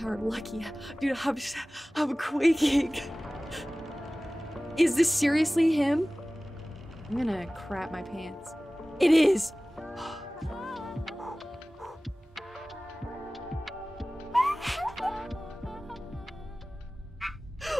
You're lucky. Dude, I'm, just, I'm quaking. Is this seriously him? I'm gonna crap my pants. It is!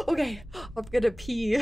okay, I'm gonna pee.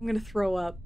I'm gonna throw up.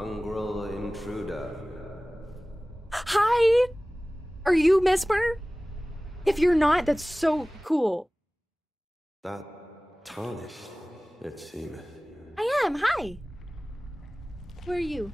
Mongrel intruder. Hi! Are you Messmer? If you're not, that's so cool. That tarnished, it seemeth. I am, hi! Who are you?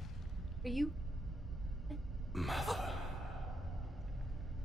Are you? Mother.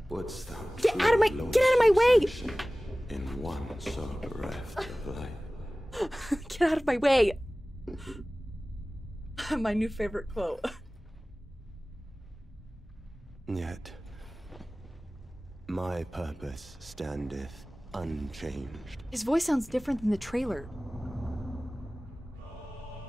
Wouldst thou Get out of my- get out of my way! In one so bereft of light. Get out of my way! my new favorite quote. Yet, my purpose standeth unchanged. His voice sounds different than the trailer.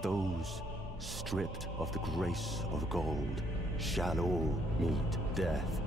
Those stripped of the grace of gold shall all meet death.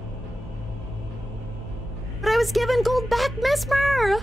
But I was given gold back, Messmer!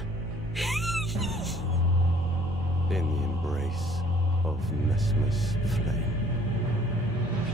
In the embrace of Messmer's flame.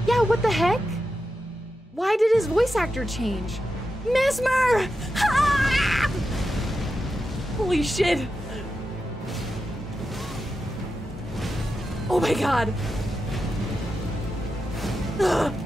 Yeah, what the heck? Why did his voice actor change? Messmer! Ah! Holy shit! Oh my god! Ugh.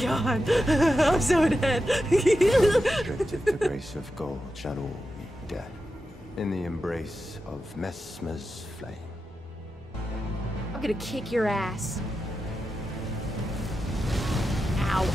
God! I'm so dead. Stripped of the grace of gold shall all meet death. In the embrace of Messmer's flame. I'm gonna kick your ass. Ow.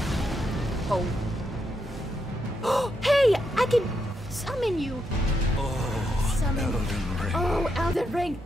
Oh. hey, I can summon you. Oh, summon. Elden Ring. Oh, Elden Ring.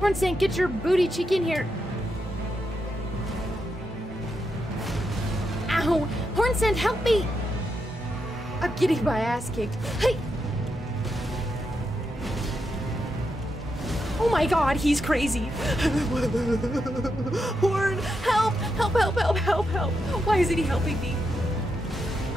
Hornsent, get your booty cheek in here. Ow. Hornsent, help me. I'm getting my ass kicked. Hey. Oh my god, he's crazy. Horn, help, help, help, help, help, help. Why isn't he helping me?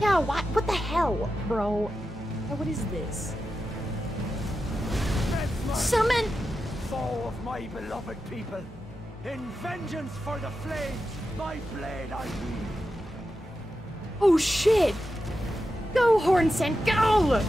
yeah, what what the hell, bro? What is this? Summon Foe of my beloved people, in vengeance for the flames, my blade I wield. Oh shit! Go, Hornsent, go!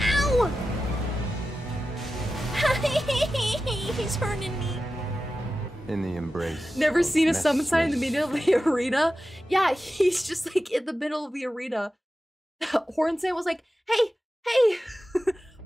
Ow! He's hurting me. In the embrace. Never seen a summon sign in the middle of the arena? Yeah, he's just like in the middle of the arena. Hornsent was like, hey, hey,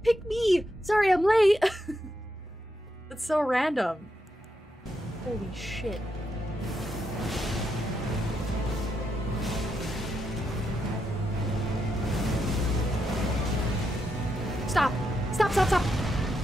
pick me. Sorry, I'm late. That's so random. Holy shit. Stop! Stop, stop, stop!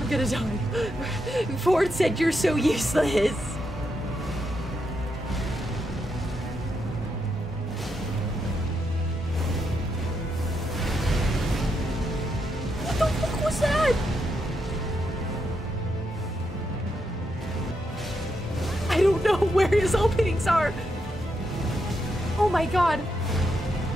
I'm gonna die. Ford said you're so useless.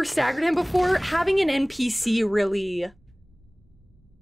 Never staggered him before? Having an NPC really,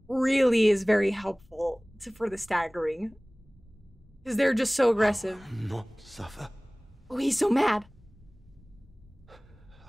really is very helpful to, for the staggering. Because they're just so aggressive. Not suffer. Oh, he's so mad.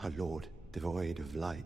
Our lord devoid of light.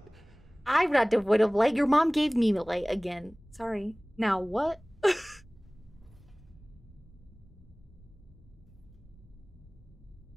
I'm not devoid of light. Your mom gave me the light again. Sorry. Now what?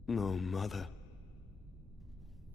No, oh, mother.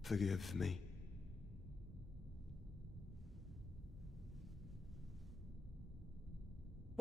Forgive me.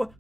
What?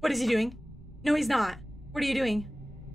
What is he doing? No, he's not. What are you doing?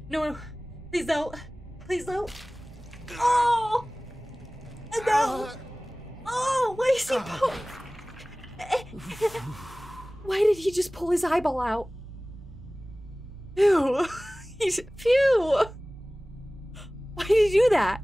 No, please don't. Please don't. Oh! No! Uh. Oh, why is he uh. pull? Why did he just pull his eyeball out? Phew. He's phew. Why did he do that?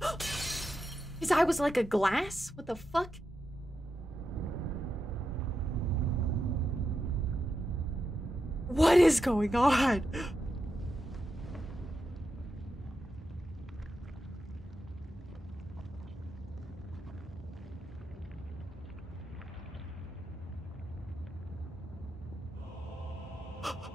His eye was like a glass? What the fuck? What is going on?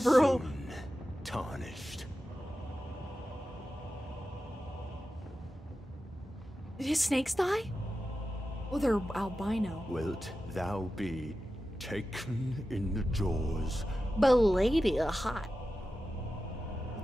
Bro. Soon tarnished. Did his snakes die? Oh, they're albino. Wilt thou be taken in the jaws Belated hot.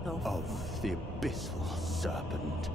F- of the abyssal serpent,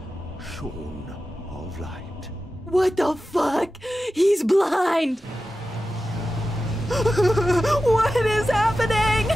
shorn of light? What the fuck? He's blind! what is happening?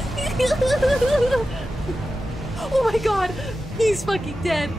oh my god, he's fucking dead.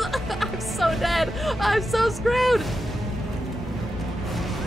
I'm so dead. I'm so screwed.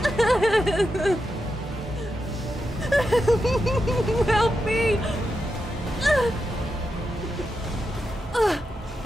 Help me.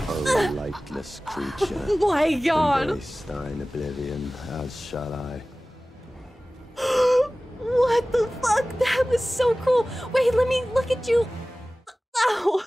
O lightless creature, Oh my god. embrace thine oblivion, as shall I. what the fuck? That was so cool. Wait, let me look at you. Ow.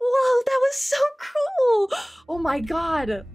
Whoa, that was so cool. Oh my god.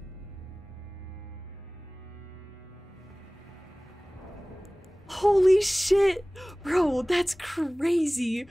Holy shit. Bro, that's crazy.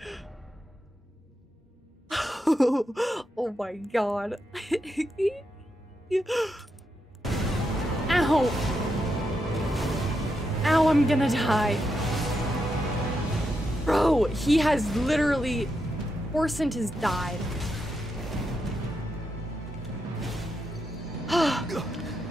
oh my god. Ow. Ow, I'm gonna die. Bro, he has literally. Orcent has died.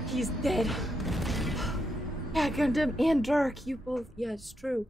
He's dead. Yeah, Gundam and Dark, you both. Yeah, it's true.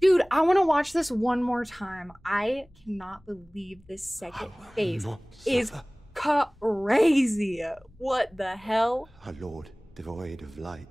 Dude, I want to watch this one more time. I cannot believe this second phase is crazy. What the hell? A lord devoid of light.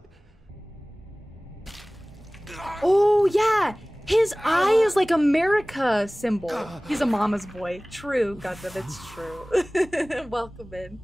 Oh yeah, his eye is like America symbol. He's a mama's boy. True, Gundam, it's true. Welcome in.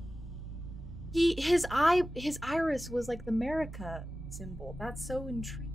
He his eye his iris was like the America symbol. That's so intriguing.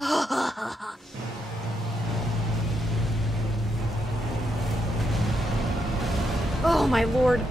oh my lord.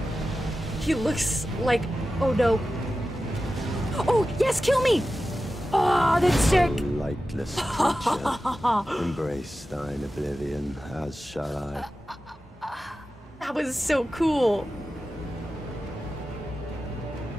He looks like oh no. Oh yes, kill me! Oh, that's sick. Lightless creature, embrace thine oblivion, as shall I. That was so cool.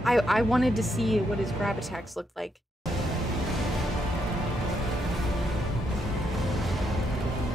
I I wanted to see what his grab attacks looked like.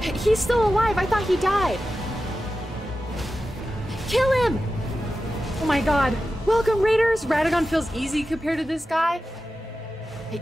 He's still alive. I thought he died. Kill him! Oh my god. Welcome, Raiders! Radagon feels easy compared to this guy.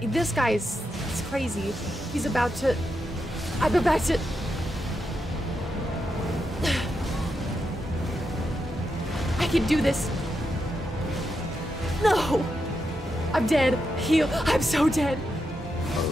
This guy is it's crazy. He's about to... I'm about to... I can do this. No! I'm dead. Heal. I'm so dead.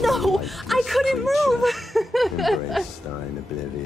No! I couldn't move!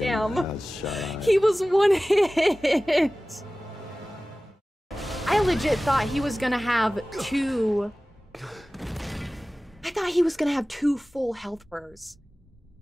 Damn. as shall I. He was one hit. I legit thought he was gonna have two. I thought he was gonna have two full health bars.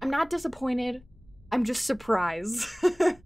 I'm not disappointed. I'm just surprised.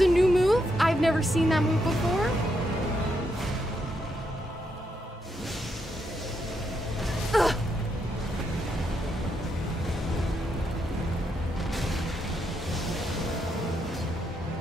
a new move. I've never seen that move before. Ugh.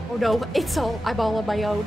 Oh no, it's all eyeball on my own.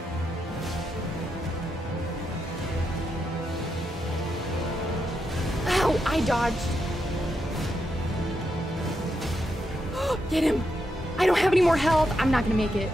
Ow, I dodged. Get him. I don't have any more health. I'm not gonna make it.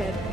I'm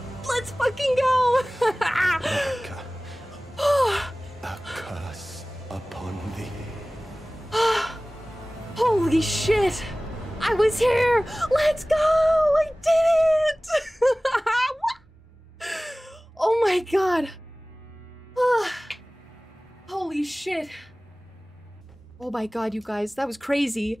my god, you guys, that was crazy.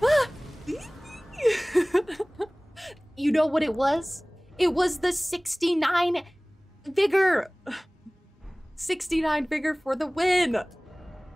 you know what it was? It was the 69 vigor. 69 vigor for the win.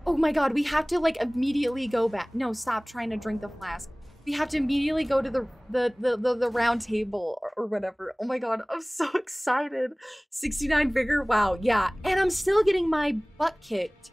Oh my god, we have to like immediately go back. No, stop trying to drink the flask. We have to immediately go to the the the the, the round table or, or whatever. Oh my god, I'm so excited. 69 vigor. Wow, yeah. And I'm still getting my butt kicked.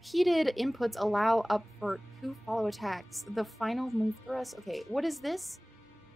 Repeated inputs allow up for two follow attacks. The final move thrust. Okay, what is this?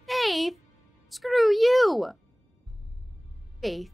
Faith? Screw you! Faith.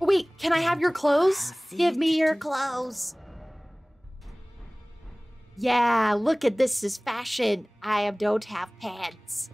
Oh, wait, can I have your clothes? Give me your clothes. Yeah, look at this is fashion. I don't have pants.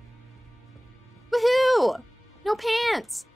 Woohoo! No pants.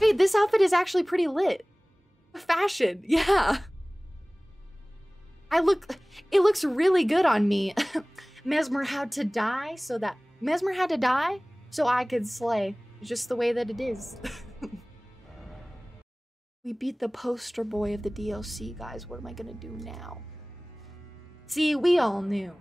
Wait, this outfit is actually pretty lit. Fashion, yeah. I look, it looks really good on me. Messmer had to die so that, Messmer had to die so I could slay. Just the way that it is. we beat the poster boy of the DLC, guys. What am I gonna do now? See, we all knew.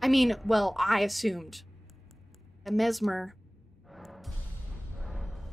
I mean, well, I assumed that Messmer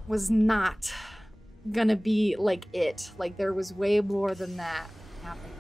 was not gonna be like it. Like, there was way more than that happening.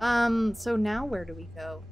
Um, so now where do we go?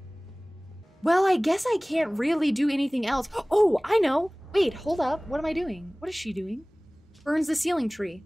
Well, I guess I can't really do anything else. Oh, I know. Wait, hold up. What am I doing? What is she doing? Burns the Sealing Tree.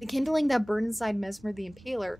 The kindling that burned inside Messmer the Impaler.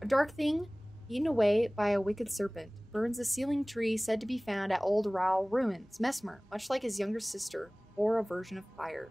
A dark thing eaten away by a wicked serpent. Burns the Sealing Tree said to be found at Old Rauh ruins. Messmer, much like his younger sister, or a version of fire.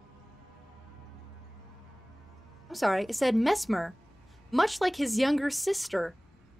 I'm sorry, it said Messmer, much like his younger sister,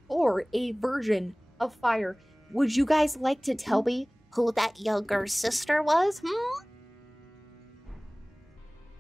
or a version of fire. Would you guys like to tell me who that younger sister was? Hmm?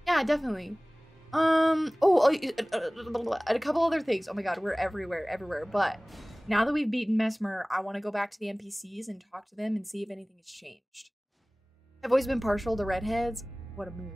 Yeah, definitely. Um. Oh, oh, uh, a couple other things. Oh my god, we're everywhere, everywhere. But now that we've beaten Messmer, I want to go back to the NPCs and talk to them and see if anything has changed. I've always been partial to redheads. What a mood.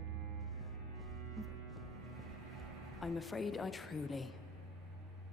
I'm afraid I truly.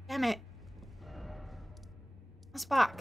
Damn it. Spock.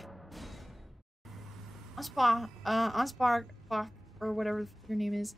Unspark, uh, Unspark, Spock, or whatever your name is.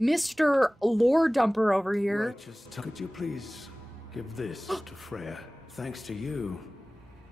Mr. Lore Dumper over here. Righteous, could you please give this to Freyja? Thanks to you,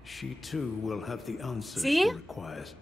she too will have the answers See? she requires.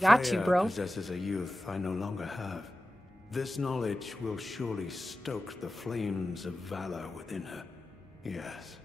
Got you, Freyja bro. possesses a youth I no longer have. This knowledge will surely stoke the flames of valor within her. Yes.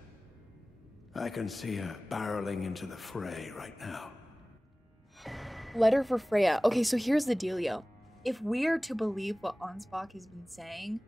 I can see her barreling into the fray right now. Letter for Freyja. Okay, so here's the dealio. If we're to believe what Ansbach has been saying,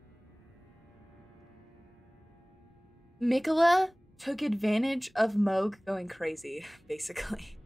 Miquella took advantage of Mohg going crazy, basically.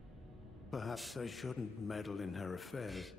Perhaps I shouldn't meddle in her affairs,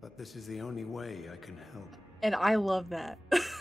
but this is the only way I can help. And I love that.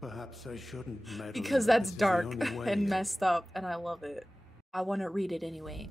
Perhaps I shouldn't meddle. because that's this is the dark and messed up, and I love it. I want to read it anyway.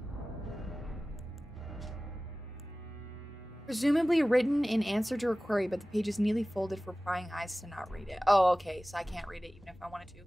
Presumably written in answer to a query, but the page is neatly folded for prying eyes to not read it. Oh, okay, so I can't read it even if I wanted to.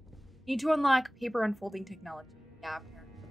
Need to unlock paper unfolding technology. Yeah, apparently.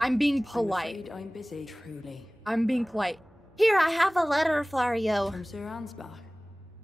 I'm being I'm polite. I'm busy, truly. I'm being uh, polite. Here, I have a letter for you. From Sir Ansbach.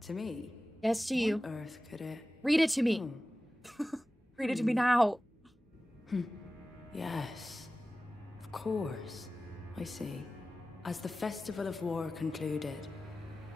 To me. Yes, to you. What on earth could it? Read it to me. Hmm. Read it to me now. Yes. Of course. I see. As the Festival of War concluded,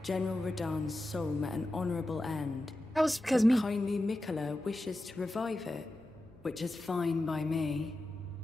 General Radahn's soul met an honorable end. That was because me. Kindly Miquella wishes to revive it, which is fine by me.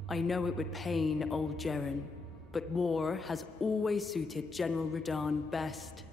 I know it would pain old Jerren, but war has always suited General Radahn best,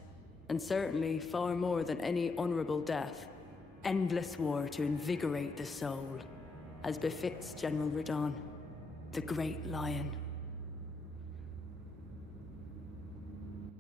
and certainly far more than any honorable death. Endless war to invigorate the soul, as befits General Radahn, the great lion.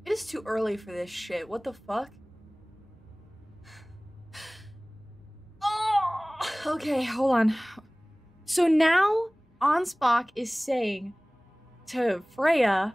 It is too early for this shit. What the fuck? Oh, okay, hold on. So now Ansbach is saying to Freyja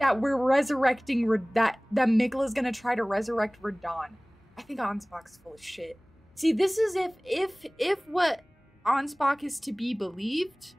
that we're resurrecting Ra- that that Miquella's gonna try to resurrect Radahn. I think Ansbach's full of shit. See, this is if if if what Ansbach is to be believed,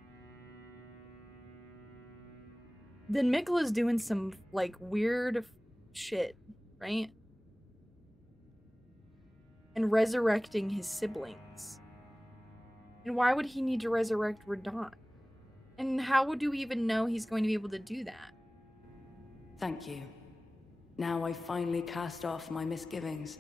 then Miquella's doing some like weird shit, right? And resurrecting his siblings. And why would he need to resurrect Radahn? And how would you even know he's going to be able to do that? Thank you. Now I finally cast off my misgivings.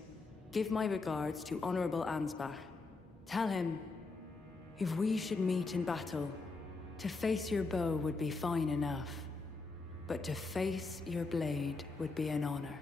Give my regards to Honorable Ansbach. Tell him, if we should meet in battle, to face your bow would be fine enough. But to face your blade would be an honor.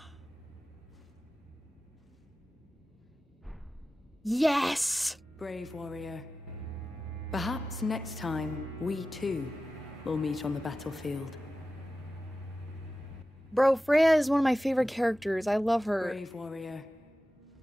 yes! Brave warrior. Perhaps next time, we too will meet on the battlefield. Bro, Freyja is one of my favorite characters. I love her. Brave warrior.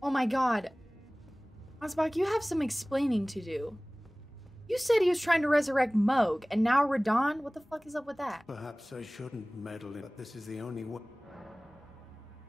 Oh my god. Ansbach, you have some explaining to do. You said he was trying to resurrect Mohg, and now Radahn? What the fuck is up with that? Perhaps I shouldn't meddle in, but this is the only way.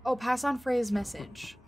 Oh, pass on Freyja's message.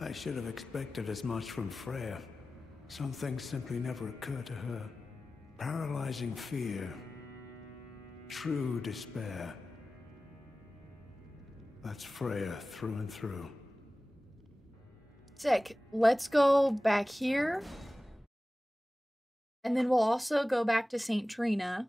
I should have expected as much from Freyja. Some things simply never occur to her. Paralyzing fear. True despair. That's Freyja through and through. Sick. Let's go back here. And then we'll also go back to St. Trina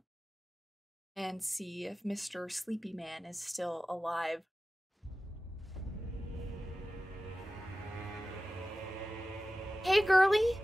and see if Mr. Sleepy Man is still alive. Hey, girly.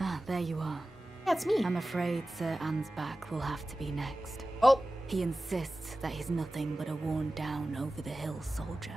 Ah, there you are. That's me. I'm afraid Sir Ansbach will have to be next. Oh, He insists that he's nothing but a worn down over the hill soldier.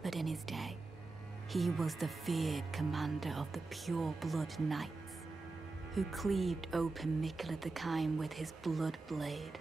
But in his day, he was the feared commander of the pure blood knights, who cleaved open Miquella the Kime with his blood blade.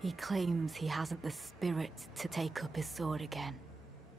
He claims he hasn't the spirit to take up his sword again,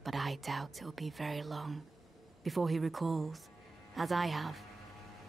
but I doubt it'll be very long before he recalls, as I have,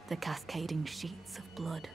the cascading sheets of blood.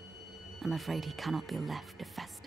I'm afraid he cannot be left to fester.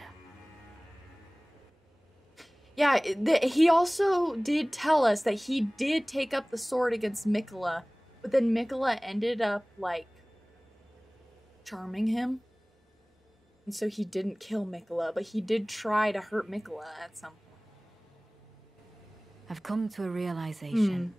Yeah. Th- he also did tell us that he did take up the sword against Miquella, but then Miquella ended up like charming him. And so he didn't kill Miquella, but he did try to hurt Miquella at some point. I've come to a realization. Hmm.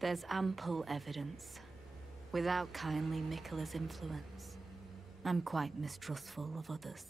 There's ample evidence. Without kindly Miquella's influence, I'm quite mistrustful of others.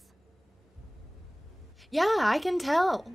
Yeah, I can tell.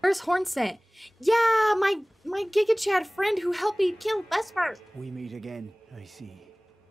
Where's Hornsent? Yeah, my my Giga Chad friend who helped me kill Vesper. We meet again, I see.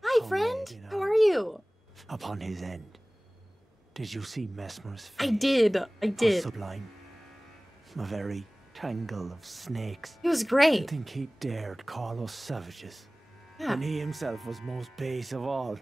Hi, friend. How are you? Upon his end. Did you see Messmer's I did. I did. sublime. A very tangle of snakes. He was great. I think he dared call us savages. Yeah, And he himself was most base of all.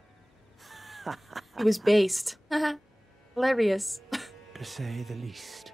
he was based. Hilarious. To say the least.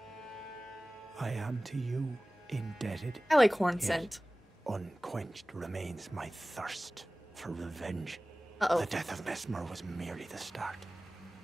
I am to you indebted. I like Hornsent. Unquenched remains my thirst for revenge. Uh oh. The death of Messmer was merely the start.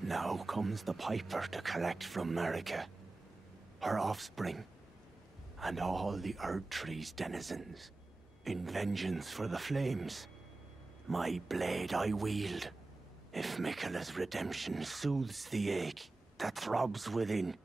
Now comes the Piper to collect from Marika, her offspring, and all the Erdtree's denizens, in vengeance for the flames. My blade I wield, If Miquella's redemption soothes the ache that throbs within,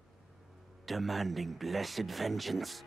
demanding blessed vengeance,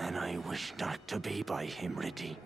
and I wish not to be by him redeemed.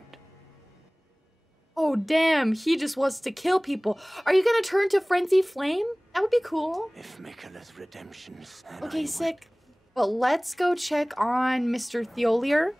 Oh, damn. He just wants to kill people. Are you gonna turn to Frenzy Flame? That would be cool. If Miquella's redemptions. Okay, I sick. But let's go check on Mr. Thiollier.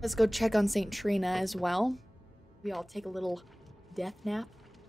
Let's go check on St. Trina as well. We all take a little death nap.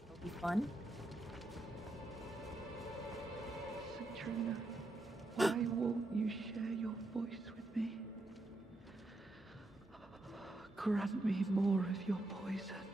It'll be fun. St. Trina, why won't you share your voice with me? Grant me more of your poison,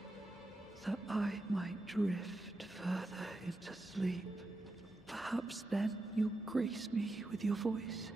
that I might drift further into sleep. Perhaps then you'll grace me with your voice.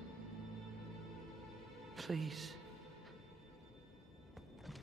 Please.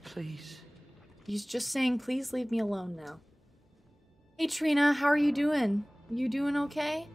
Please. He's just saying, please leave me alone now. Hey Trina, how are you doing? You doing okay?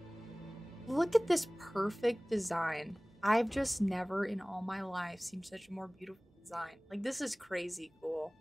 Look at this perfect design. I've just never in all my life seen such a more beautiful design. Like, this is crazy cool.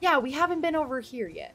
Yeah, we haven't been over here yet.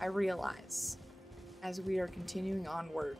I realize. As we are continuing onward.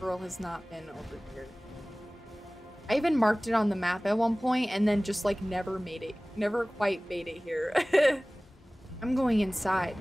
Girl has not been over here. I even marked it on the map at one point and then just like never made it. Never quite made it here. I'm going inside.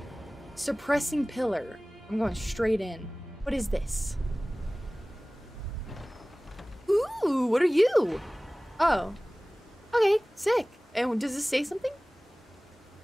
Suppressing pillar. I'm going straight in. What is this? Ooh, what are you? Oh. Okay, sick. And does this say something?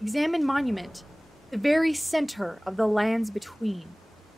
Examine monument. The very center of the lands between.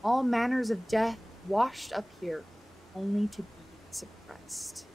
All manners of death washed up here, only to be suppressed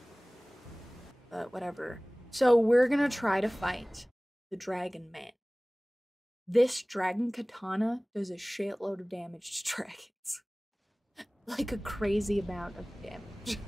but whatever. So we're gonna try to fight the Dragon Man. This dragon katana does a shitload of damage to dragons. Like a crazy amount of damage.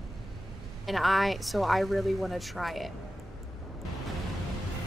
And I, so I really want to try it.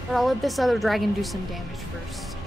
But I'll let this other dragon do some damage first.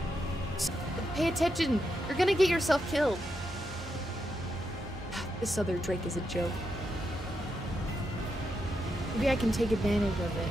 S- Pay attention! You're gonna get yourself killed. This other Drake is a joke. Maybe I can take advantage of it.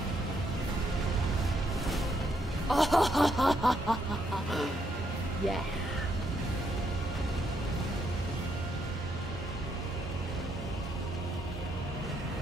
yeah.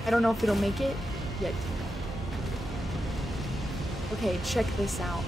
I don't know if it'll make it yet. Okay, check this out.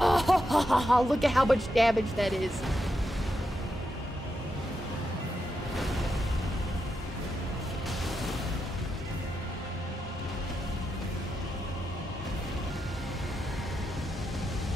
Oh, look at how much damage that is.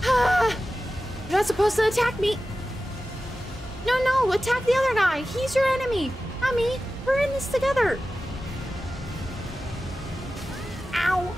Ah! You're not supposed to attack me. No, no, attack the other guy. He's your enemy, not me. We're in this together. Ow.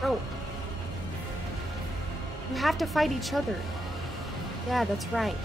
Bro. You have to fight each other. Yeah, that's right.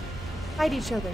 Fight each other.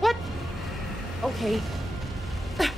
What? Okay.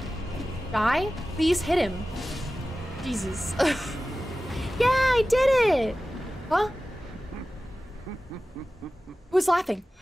Die? Please hit him. Jesus. yeah, I did it! Huh? Who's laughing?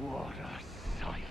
What a sight.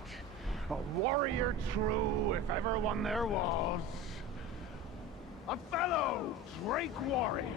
A warrior true, if ever one there was. A fellow Drake warrior.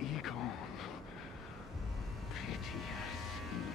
Igon. Piteous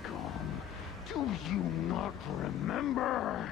Igon. Do you not remember?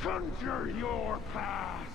Conjure your past.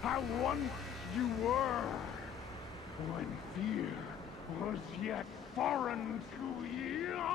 How once you were. When fear was yet foreign to you.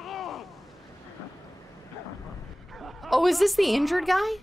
Oh, is this the injured guy?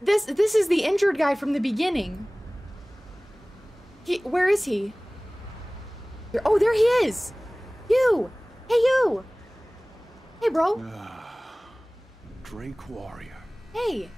This this is the injured guy from the beginning. He where is he? There- oh, there he is. You. Hey you. Hey bro. Ah, Drake Warrior, Hey.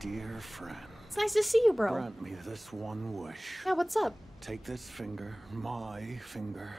Dear friend, It's nice to see you, bro. grant me this one wish. Yeah, what's up? Take this finger, my finger,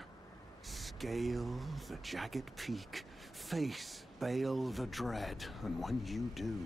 scale the jagged peak, face Bayle the Dread, and when you do,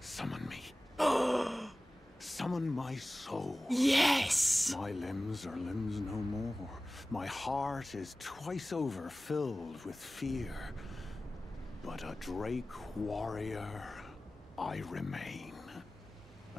summon me. summon my soul. Yes. My limbs are limbs no more. My heart is twice over filled with fear. But a Drake warrior I remain.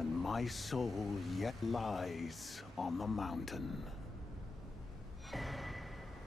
And my soul yet lies on the mountain.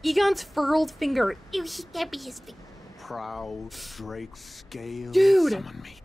Igon's furled finger. Ew, he can't be his finger. Proud Drake scale Dude. me.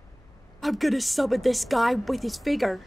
I'm gonna summon this guy with his finger.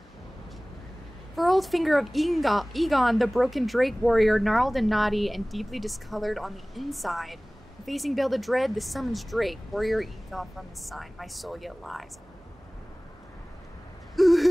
Furled finger of Igon, Igon, the broken Drake warrior, gnarled and knotty and deeply discolored on the inside. Facing Bayle the Dread, the summons Drake, warrior Igon from his sign. My soul yet lies.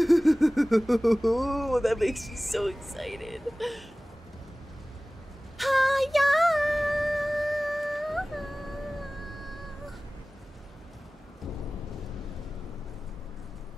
Ooh, that makes me so excited.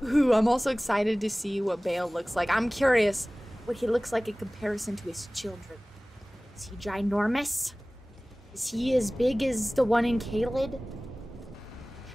Ooh, I'm also excited to see what Bayle looks like. I'm curious what he looks like in comparison to his children. Is he ginormous? Is he as big as the one in Caelid?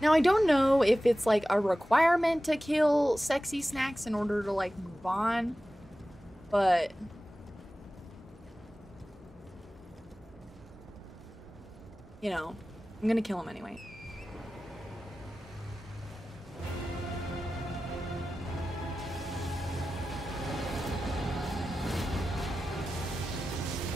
Now, I don't know if it's like a requirement to kill sexy snacks in order to like move on, but you know, I'm gonna kill him anyway.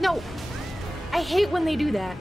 No! I hate when they do that.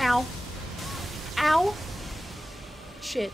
Ow. Ow. Shit.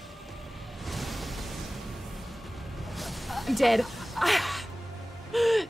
I'm dead.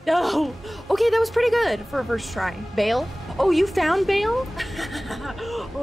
no. Okay, that was pretty good for a first try. Bayle? Oh, you found Bayle?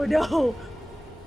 oh no.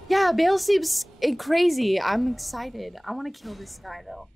Yeah, Bayle seems crazy. I'm excited. I want to kill this guy though.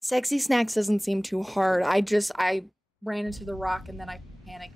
Sexy snacks doesn't seem too hard. I just I ran into the rock and then I panicked.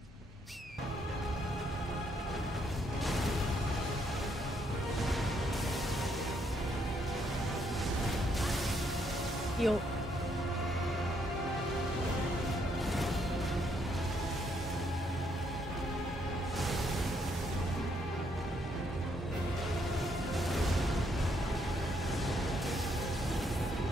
Heal.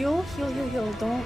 Heal, heal, heal, heal. Don't.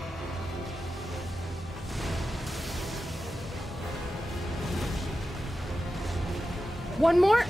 One more.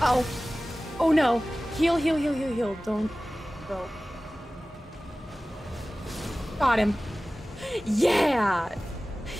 Oh. Oh no. Heal, heal, heal, heal, heal. Don't go. Got him. Yeah.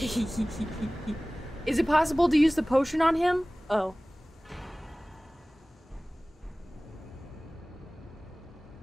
Is it possible to use the potion on him? Oh.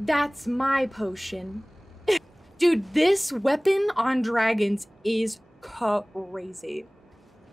That's my potion. Dude, this weapon on dragons is crazy.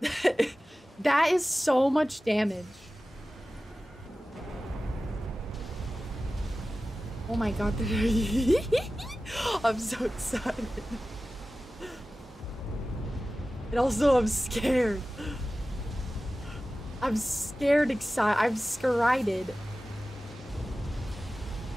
that is so much damage. Oh my god. I'm so excited. And also I'm scared. I'm scared excited. I'm scarided.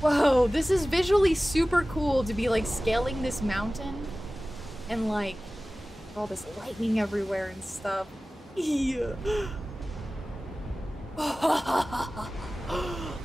Whoa, this is visually super cool to be like scaling this mountain and like all this lightning everywhere and stuff. Yeah.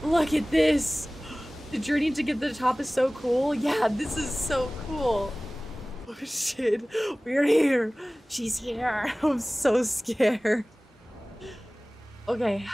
Look at this. The journey to get to the top is so cool. Yeah, this is so cool. Oh shit, we're here. She's here. I'm so scared. Okay.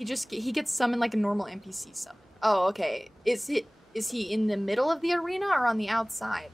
He just he gets summoned like a normal NPC summon. Oh, okay. Is it is he in the middle of the arena or on the outside?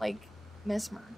Like Messmer.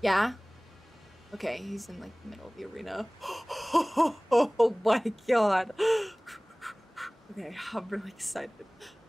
Yeah. Okay, he's in like the middle of the arena. oh my god. Okay, I'm really excited.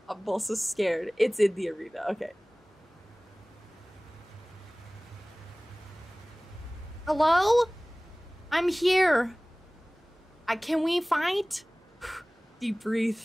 I'm also scared. It's in the arena. Okay. Hello? I'm here. I can we fight? Deep breathe.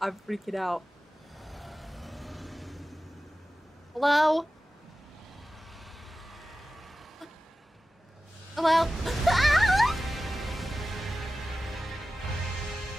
I'm freaking out. Hello? Hello?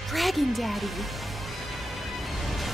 Dragon Daddy.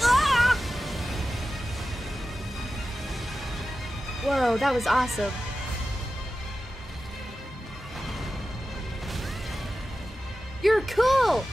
Ah! Whoa, that was awesome. You're cool!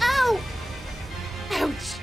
Ow! Ouch!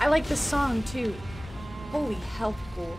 I like the song too. Holy health pool.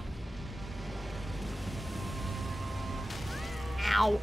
Ow.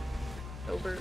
Over.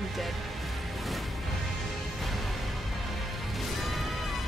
I'm dead.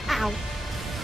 Ow.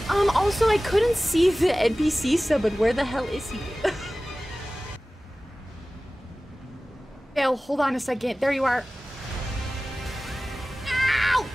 Um, also I couldn't see the NPC summon. Where the hell is he? Bill, hold on a second. There you are. Ow!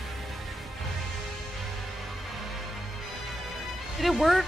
Did it work?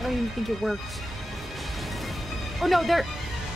I don't even think it worked. Oh no, there.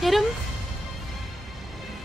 Hit him?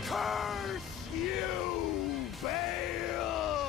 Curse you, Bayle!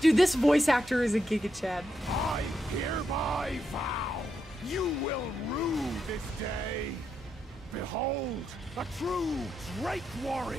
Dude, this voice actor is a Giga Chad. I hereby vow you will rue this day. Behold, a true Drake warrior,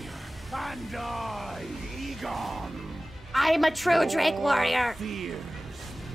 and I, Igon. I'm a true Drake warrior. Fears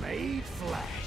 made flesh.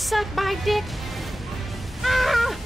Suck my dick. Ah!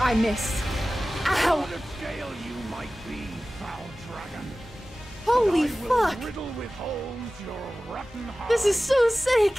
I miss. Ow! On a scale you might be, foul dragon. Holy fuck! with holes your heart. This is so sick!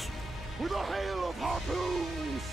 with a hail of harpoons.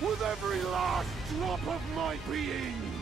With every last drop of my being.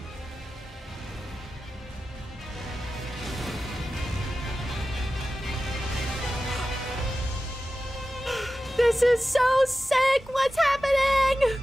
This is so sick! What's happening?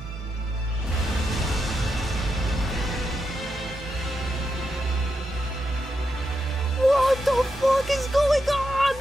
What the fuck is going on?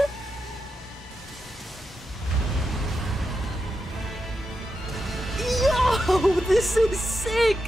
Yo, this is sick!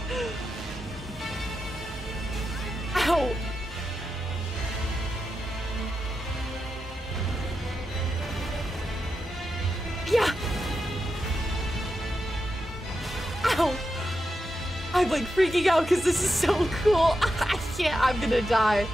Freaking out because this is so cool. I can't, I'm gonna die.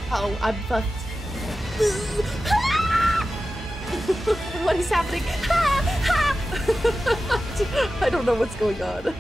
Oh, I'm fucked. what is happening? I don't know what's going on.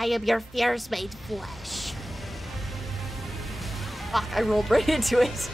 I am your fears made flesh. Fuck, I rolled right into it.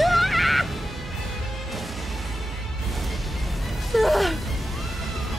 Ah!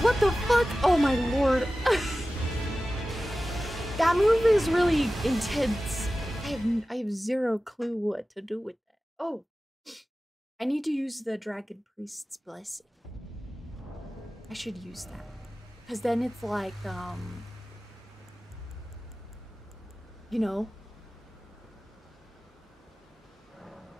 What the fuck? Oh my lord. that move is really intense. I have I have zero clue what to do with that. Oh. I need to use the Dragon Priest's blessing. I should use that. Cause then it's like um you know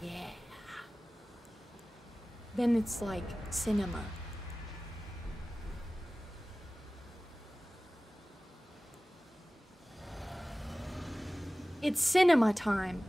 Yeah. Then it's like cinema. It's cinema time.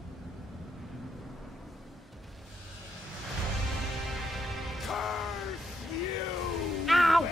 Curse you, Ow!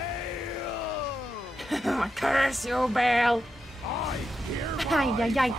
Bayle. Curse you, Bayle! I hereby ay,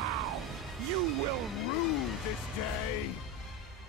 you will rue this day.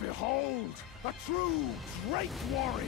Behold, a true great warrior,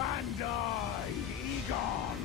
and I, Igon,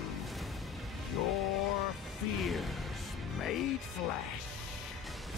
your fears made flesh.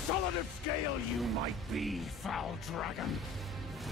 Solid of scale you might be, foul dragon,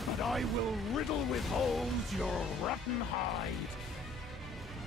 but I will riddle with holes your rotten hide.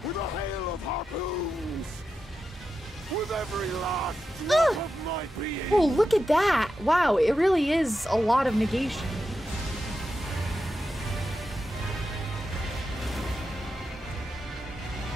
With a hail of harpoons! With every last drop Ugh. of my being! Oh, look at that! Wow, it really is a lot of negation.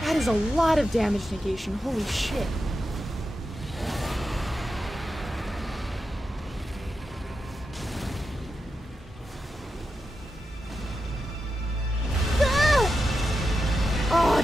That is a lot of damage negation. Holy shit.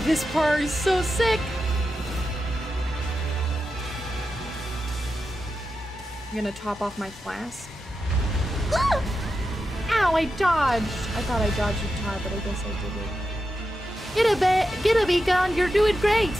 This part is so sick. I'm gonna top off my flask. Ow, I dodged. I thought I dodged a tie, but I guess I didn't. Get a bit, get a beacon. You're doing great.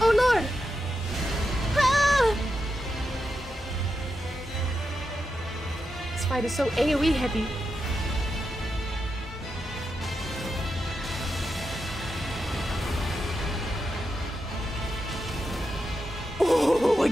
Oh lord. Ah! This fight is so AoE heavy.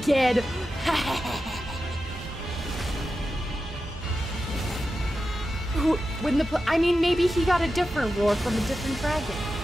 Who- when the I mean, maybe he got a different roar from a different dragon.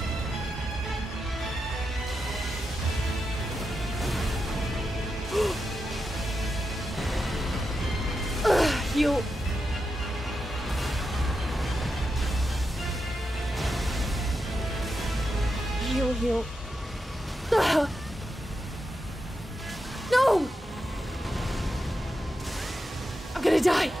Die.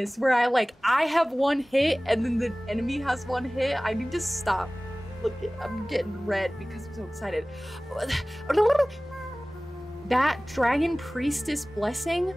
This where I like I have one hit and then the enemy has one hit. I need to stop. Look, I'm getting red because I'm so excited. That dragon priestess blessing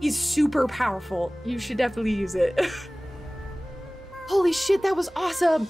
is super powerful. You should definitely use it. Holy shit, that was awesome.